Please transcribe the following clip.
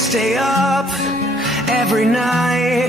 stay up every night.